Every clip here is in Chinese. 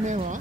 没有啊。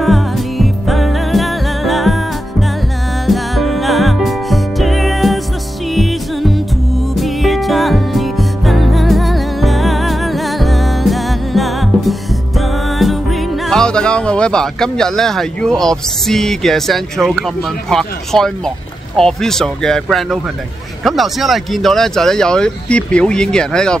今日咧係 U of C 嘅 Central Common Park 開幕 official 嘅 Grand Opening。咁頭先我哋見到咧就咧有啲表演嘅人喺個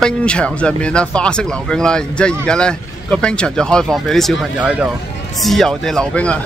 冰場上面啦，花式溜冰啦。然之後而家咧個冰場就開放俾啲小朋友喺度自由地溜冰啦。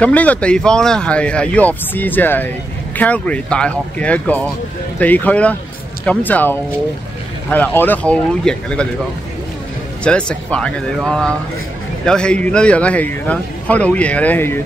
咁呢個地方咧係誒 U of C 即係 Calgary 大學嘅一個地區啦。咁就係啦，我覺得好型嘅呢個地方。就係食飯嘅地方啦，有戲院啦，呢度間戲院啦，開到好夜嘅呢啲戲院。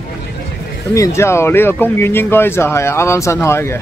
咁然之後呢個公園應該就係啱啱新開嘅。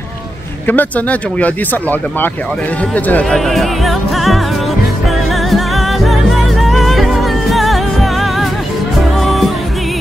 咁一陣咧仲會有啲室內嘅 market，我哋一陣去睇睇啊。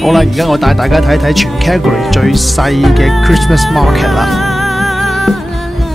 好啦，而家我帶大家睇睇全 Calgary 最細嘅 Christmas market 啦。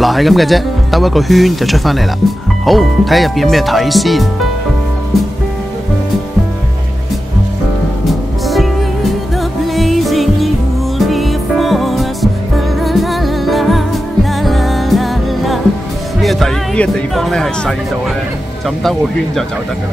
嗱係咁嘅啫，兜一個圈就出翻嚟啦。好，睇下入邊有咩睇先。呢個地呢個地方咧係細到咧，就咁兜個圈就走得噶啦。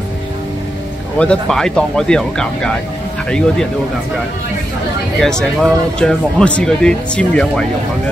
我覺得擺檔嗰啲人好尷尬，睇嗰啲人都好尷尬。其實成個帳幕好似嗰啲瞻仰遺容咁樣，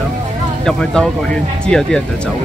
入去兜一個圈，之後啲人就走咗。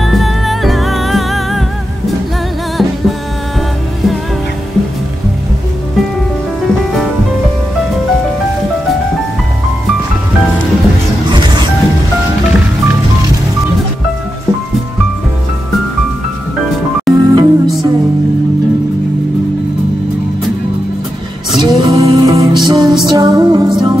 Sticks and stones don't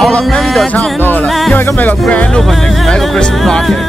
好啦，咁呢度就差唔多啦，因為今日個 Grand Opening 係一個 Christmas market。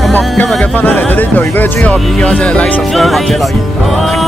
咁我今日嘅分享嚟到呢度，如果你中意我片嘅話，請你 like、subscribe 或者留言。